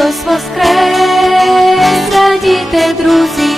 Христос воскрес, радійте, друзі,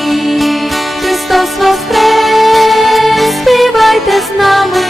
Христос воскрес, співайте з нами,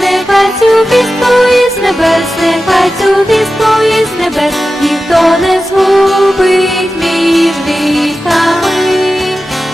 нехай цю вістку із небес, нехай цю вістку із небес, ніхто не згубить між віками,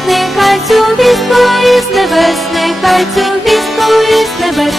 нехай цю вістку із небес, нехай цю вістку із небес,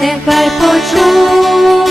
Нехай почує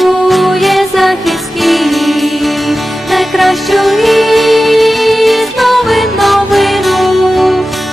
захистків найкращу із новин новину,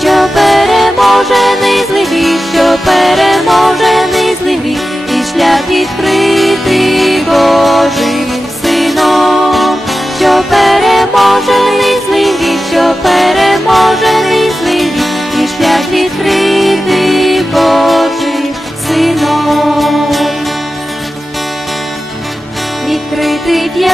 що переможений злий гріх, що переможений